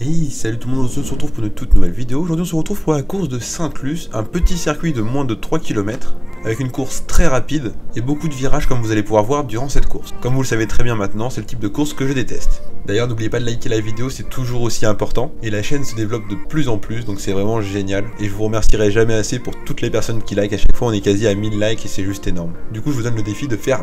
Hey, salut tout le monde, on se retrouve pour une toute nouvelle vidéo. Aujourd'hui on se retrouve pour la course de Sainte-Luce, un petit circuit de moins de 3 km, avec une course très rapide et beaucoup de virages comme vous allez pouvoir voir durant cette course. Comme vous le savez très bien maintenant, c'est le type de course que je déteste. D'ailleurs n'oubliez pas de liker la vidéo, c'est toujours aussi important, et la chaîne se développe de plus en plus, donc c'est vraiment génial, et je vous remercierai jamais assez pour toutes les personnes qui like, à chaque fois on est quasi à 1000 likes et c'est juste énorme. Du coup je vous donne le défi de faire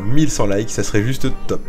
1100 likes, ça serait juste top.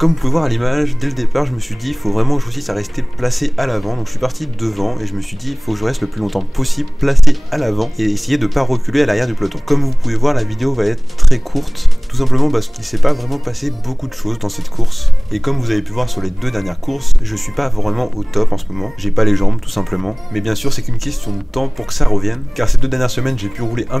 Comme vous pouvez voir à l'image, dès le départ, je me suis dit, il faut vraiment que je réussisse à rester placé à l'avant. Donc je suis parti devant et je me suis dit, il faut que je reste le plus longtemps possible placé à l'avant et essayer de ne pas reculer à l'arrière du peloton. Comme vous pouvez voir, la vidéo va être très courte, tout simplement parce qu'il s'est pas vraiment passé beaucoup de choses dans cette course. Et comme vous avez pu voir sur les deux dernières courses, je suis pas vraiment au top en ce moment. J'ai pas les jambes, tout simplement. Mais bien sûr, c'est qu'une question de temps pour que ça revienne. Car ces deux dernières semaines, j'ai pu rouler un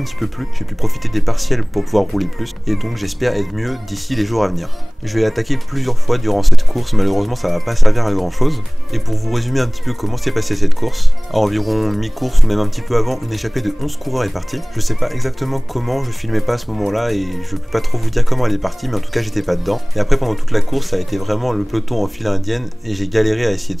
petit peu plus. J'ai pu profiter des partiels pour pouvoir rouler plus. Et donc, j'espère être mieux d'ici les jours à venir. Je vais attaquer plusieurs fois durant cette course, malheureusement ça va pas servir à grand chose. Et pour vous résumer un petit peu comment s'est passée cette course, à environ mi-course ou même un petit peu avant, une échappée de 11 coureurs est partie. Je sais pas exactement comment, je filmais pas à ce moment-là et je peux pas trop vous dire comment elle est partie, mais en tout cas j'étais pas dedans. Et après pendant toute la course, ça a été vraiment le peloton en file indienne et j'ai galéré à essayer de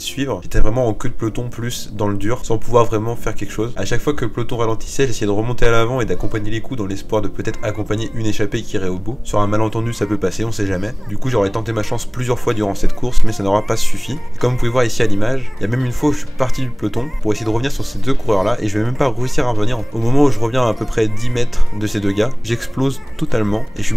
suivre. J'étais vraiment en queue de peloton plus dans le dur, sans pouvoir vraiment faire quelque chose. À chaque fois que le peloton ralentissait, j'essayais de remonter à l'avant et d'accompagner les coups dans l'espoir de peut-être accompagner une échappée qui irait au bout. Sur un malentendu ça peut passer, on sait jamais. Du coup, j'aurais tenté ma chance plusieurs fois durant cette course, mais ça n'aura pas suffi. comme vous pouvez voir ici à l'image, il y a même une fois où je suis parti du peloton pour essayer de revenir sur ces deux coureurs-là, et je vais même pas réussir à revenir. Au moment où je reviens à, peu près 10 mètres de ces deux gars, j'explose totalement, et je suis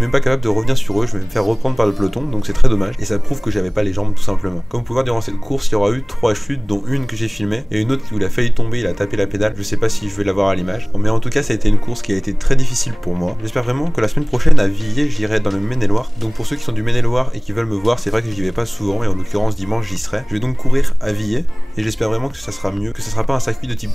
même pas capable de revenir sur eux, je vais me faire reprendre par le peloton, donc c'est très dommage, et ça prouve que j'avais pas les jambes tout simplement. Comme vous pouvez voir durant cette course, il y aura eu trois chutes, dont une que j'ai filmée, et une autre où il a failli tomber, il a tapé la pédale, je sais pas si je vais l'avoir à l'image. Mais en tout cas, ça a été une course qui a été très difficile pour moi. J'espère vraiment que la semaine prochaine à Villiers, j'irai dans le Maine-et-Loire. Donc pour ceux qui sont du Maine-et-Loire et qui veulent me voir, c'est vrai que j'y vais pas souvent et en l'occurrence dimanche j'y serai. Je vais donc courir à Villiers et j'espère vraiment que ça sera mieux, que ça sera pas un circuit de type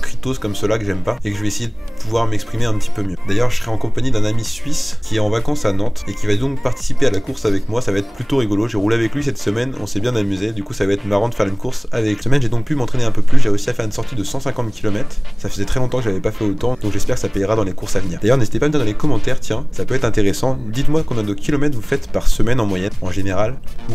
Kritos comme cela que j'aime pas et que je vais essayer de pouvoir m'exprimer un petit peu mieux. D'ailleurs je serai en compagnie d'un ami suisse qui est en vacances à Nantes et qui va donc participer à la course avec moi, ça va être plutôt rigolo, j'ai roulé avec lui cette semaine, on s'est bien amusé, du coup ça va être marrant de faire une course avec. Cette semaine j'ai donc pu m'entraîner un peu plus, j'ai réussi à faire une sortie de 150 km, ça faisait très longtemps que j'avais pas fait autant, donc j'espère que ça payera dans les courses à venir. D'ailleurs n'hésitez pas à me dire dans les commentaires, tiens, ça peut être intéressant, dites-moi combien de kilomètres vous faites par semaine en moyenne, en général, ou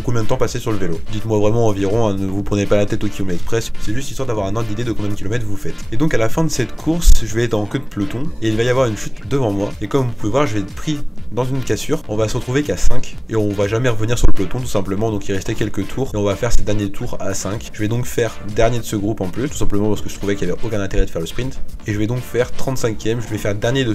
combien de temps passé sur le vélo. Dites-moi vraiment environ, hein, ne vous prenez pas la tête au kilomètre près, c'est juste histoire d'avoir un ordre d'idée de combien de kilomètres vous faites. Et donc à la fin de cette course, je vais être en queue de peloton et il va y avoir une chute devant moi. Et comme vous pouvez voir, je vais être pris dans une cassure. On va se retrouver qu'à 5 et on va jamais revenir sur le peloton tout simplement. Donc il restait quelques tours et on va faire ces derniers tours à 5. Je vais donc faire dernier de ce groupe en plus, tout simplement parce que je trouvais qu'il n'y avait aucun intérêt de faire le sprint. Et je vais donc faire 35ème. Je vais faire dernier de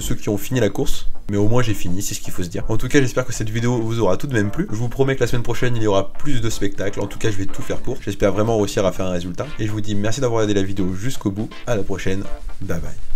ceux qui ont fini la course. Mais au moins j'ai fini, c'est ce qu'il faut se dire. En tout cas, j'espère que cette vidéo vous aura tout de même plu. Je vous promets que la semaine prochaine, il y aura plus de spectacles. En tout cas, je vais tout faire pour. J'espère vraiment réussir à faire un résultat. Et je vous dis merci d'avoir regardé la vidéo jusqu'au bout. À la prochaine. Bye bye.